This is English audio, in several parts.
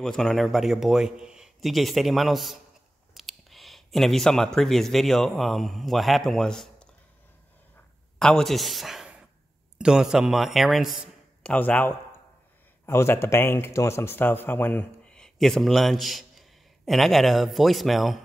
Hey, what's going on everybody? Your boy DJ Steady Manos. And if you saw my previous video, um, what happened was I was just doing some uh, errands. I was out. I was at the bank doing some stuff. I went get some lunch, and I got a voicemail.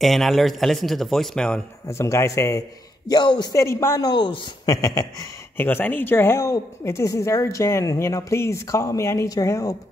And I learned, I listened to the voicemail, and some guy said, "Yo, Steady Manos." he goes, "I need your help. If this is urgent. You know, please call me. I need your help."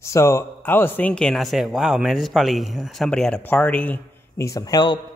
So I was thinking, I said, wow, man, this is probably somebody at a party, need some help.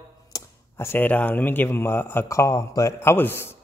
I said, uh, let me give him a, a, call. But I was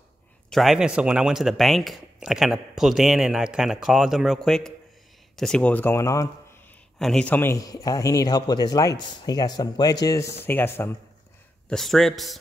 driving, so when I went to the bank, I kind of pulled in and I kind of called them real quick to see what was going on. And he told me uh, he needed help with his lights. He got some wedges, he got some, the strips,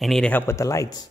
and needed help with the lights.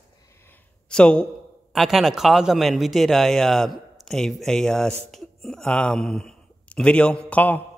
So I kind of called them and we did a, uh, a, a, uh, um, video call.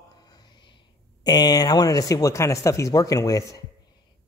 And I wanted to see what kind of stuff he's working with.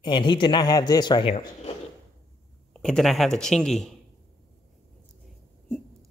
And he did not have this right here. He did not have the chingy.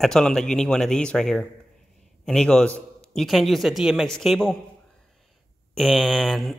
I told him that you need one of these right here. And he goes, you can't use the DMX cable? And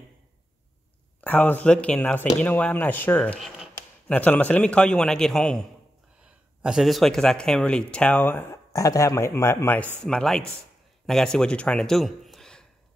I was looking, I was like, you know what, I'm not sure. And I told him, I said, let me call you when I get home. I said, this way, because I can't really tell. I have to have my, my, my, my lights. I gotta see what you're trying to do.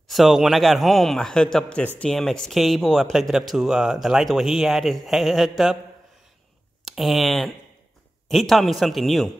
So when I got home, I hooked up this DMX cable. I plugged it up to uh, the light the way he had it hooked up. And he taught me something new.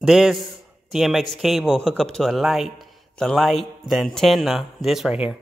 This DMX cable hook up to a light, the light, the antenna, this right here.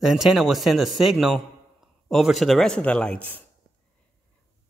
The antenna will send a signal over to the rest of the lights.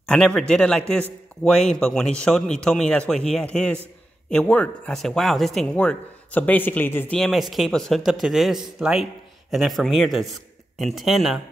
I never did it like this way, but when he showed me, he told me that's what he had his. It worked. I said, wow, this thing worked. So basically, this DMX cable is hooked up to this light. And then from here, this antenna,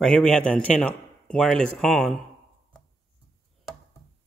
right here we have the antenna wireless on.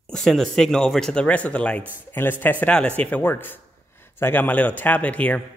We'll send the signal over to the rest of the lights. And let's test it out. Let's see if it works. So I got my little tablet here.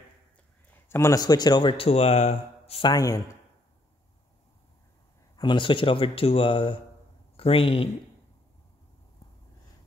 I'm going to switch it over to uh, cyan. I'm going to switch it over to uh, green.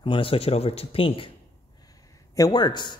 I'm going to switch it over to pink it works.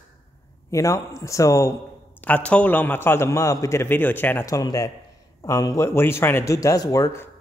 You know, so I told him, I called him up, we did a video chat, and I told him that um, what, what he's trying to do does work,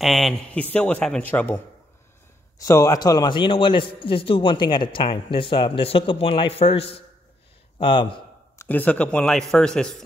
and he still was having trouble. So I told him, I said, you know what, let's just do one thing at a time. Let's uh, let's hook up one light first. Um, let's hook up one light first. Let's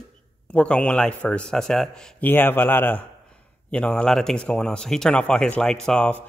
work on one light first. I said, you have a lot of, you know, a lot of things going on. So he turned off all his lights off,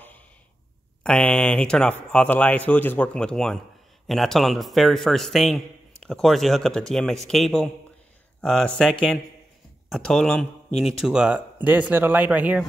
and he turned off all the lights. We were just working with one. And I told him the very first thing, of course, you hook up the DMX cable. Uh, second, I told him you need to, uh, this little light right here,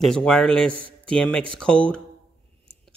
this wireless DMX code.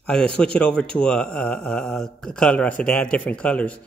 I said switch it over to a, a, a, a color. I said they have different colors.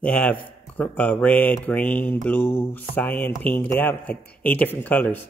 They have uh, red, green, blue, cyan, pink. They have like eight different colors.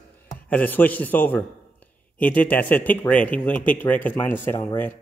I said switch this over. He did that. I said pick red. He picked red because mine is set on red.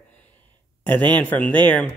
And then from there,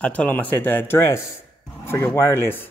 I told him, I said, the address for your wireless.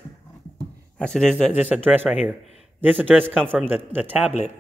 I said, this, this address right here. This address come from the, the tablet.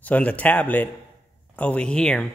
So in the tablet, over here,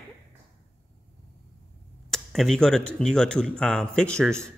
if you go to you go to um, fixtures,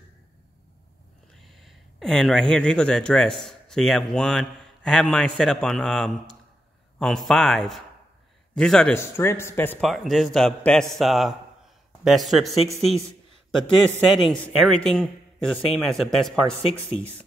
and right here, here goes the address. So you have one. I have mine set up on um, on five. These are the strips. Best part. This is the best uh, best strip 60s. But this settings, everything is the same as the best part 60s.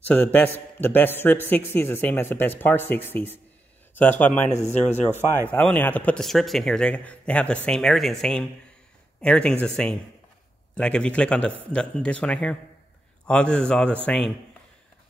So the best the best strip 60 is the same as the best part 60s. So that's why mine is a 005. I don't even have to put the strips in here. They they have the same everything same everything's the same. Like if you click on the, the this one right here, all this is all the same.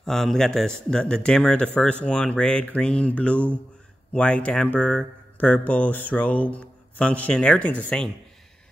Um, we got this the, the dimmer, the first one, red, green, blue, white, amber, purple, strobe, function, everything's the same.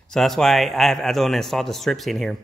So that's why I, have, I don't install the strips in here.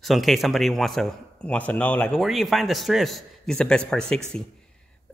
So in case somebody wants to wants to know, like, where do you find the strips? Use the best part 60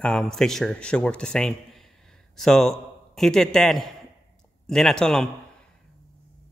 um, fixture. Should work the same. So he did that. Then I told him,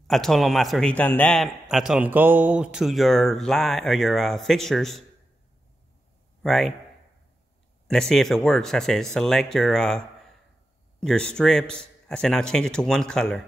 I told him after he done that, I told him go to your light or your uh, fixtures, right? Let's see if it works. I said select your uh, your strips. I said now change it to one color.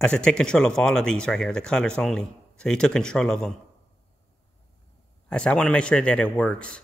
I said, take control of all of these right here, the colors only. So he took control of them. I said, I want to make sure that it works.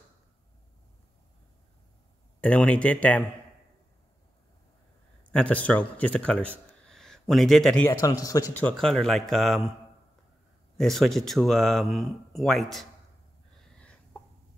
And then when he did that, not the stroke, just the colors. When he did that, he I told him to switch it to a color like um, let's switch it to um, white.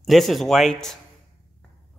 This is white,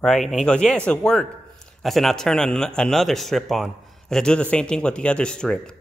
right? And he goes, yes, it worked. I said, now turn on another strip on. I said, do the same thing with the other strip.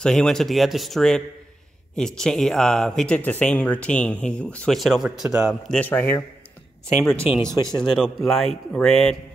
So he went to the other strip. He's cha- uh, he did the same routine. He switched it over to the this right here. Same routine. He switched his little light red,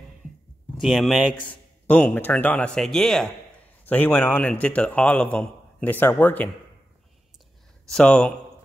DMX. Boom! It turned on. I said, yeah. So he went on and did the, all of them, and they start working. So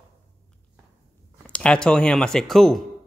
I told him, I said, cool.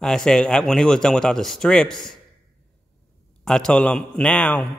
I said when he was done with all the strips, I told him now.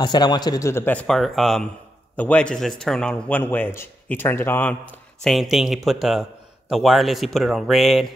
I said I want you to do the best part. Um, the wedges. Let's turn on one wedge. He turned it on. Same thing. He put the the wireless. He put it on red.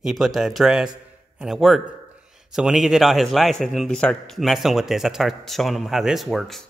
He put the address, and it worked. So when he did all his license, and we start messing with this, I start showing him how this works.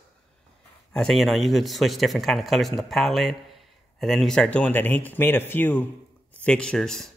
I said, you know, you could switch different kind of colors in the palette, and then we start doing that. And he made a few fixtures,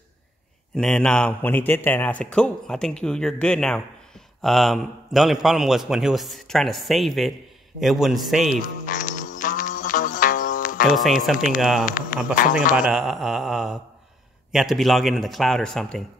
and then uh, when he did that, I said, cool. I think you you're good now. Um, the only problem was when he was trying to save it, it wouldn't save. It was saying something uh, about something about a, a, a, you have to be logged in in the cloud or something.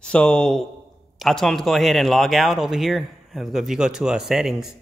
So I told him to go ahead and log out over here. If you go to uh, settings,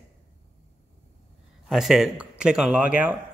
I said click on log out.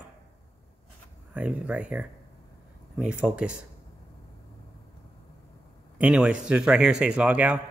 Right here. Let me focus. Anyways, just right here says log out.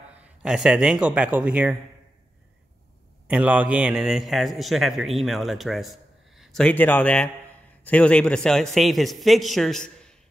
I said then go back over here and log in, and it has it should have your email address. So he did all that. So he was able to sell, save his fixtures,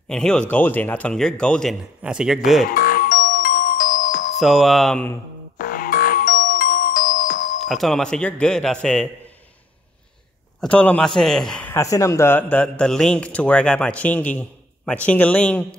and he was golden. I told him, "You're golden." I said, "You're good." So um, I told him, I said, "You're good." I said, I told him, I said, I sent him the the, the link to where I got my chingy, my chingaling,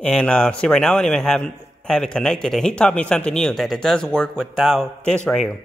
and uh, see, right now I don't even have have it connected. And he taught me something new that it does work without this right here.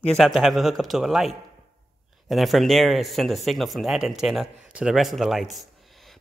You just have to have it hook up to a light. And then from there, it sends a signal from that antenna to the rest of the lights.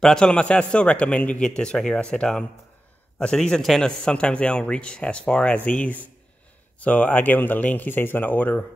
But I told him, I said, I still recommend you get this right here. I said, um, I said, these antennas, sometimes they don't reach as far as these. So I gave him the link. He said he's going to order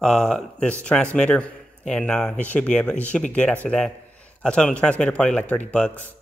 uh, this transmitter and uh, he should be able, he should be good after that. I told him the transmitter probably like 30 bucks.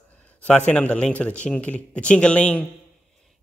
So I sent him the link to the chingly, the chingaling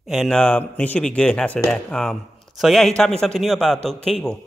and uh, he should be good after that. Um, so yeah, he taught me something new about the cable.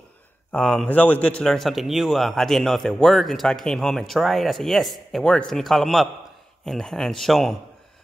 Um, it's always good to learn something new. Uh, I didn't know if it worked until I came home and tried. I said, yes, it works. Let me call him up and, and show him.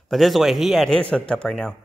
But this is the way he had his hooked up right now.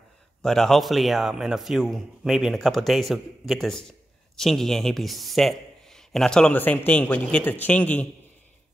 But uh, hopefully um, in a few, maybe in a couple days, he'll get this chingy and he'll be set. And I told him the same thing. When you get the chingy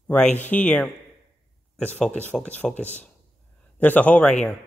right here, let's focus, focus, focus. There's a hole right here.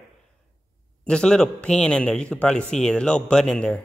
There's a little pin in there. You could probably see it, a little button in there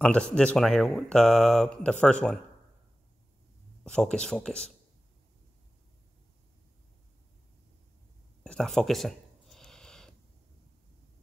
on this this one right here, the the first one. Focus, focus. It's not focusing.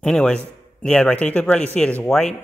Anyways, yeah, right there, you could probably see. It's white.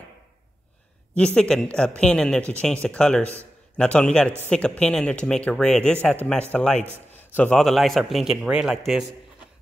You stick a, a pin in there to change the colors. And I told him you got to stick a pin in there to make it red. This has to match the lights. So if all the lights are blinking red like this,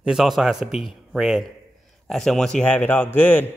this also has to be red. I said once you have it all good,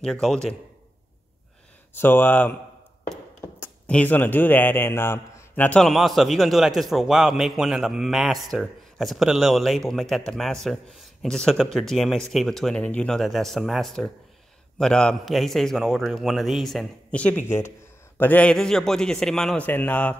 you're golden. So um, he's gonna do that, and um, and I told him also if you're gonna do it like this for a while, make one of the master. I said put a little label, make that the master, and just hook up your DMX cable to it, and you know that that's the master. But um, yeah, he said he's gonna order one of these, and it should be good. But yeah, this is your boy DJ Steady Manos, and uh,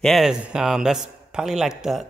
yeah, um, that's probably like the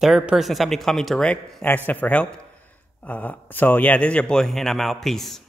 third person somebody called me direct asking for help. Uh, so yeah, this is your boy, and I'm out. Peace.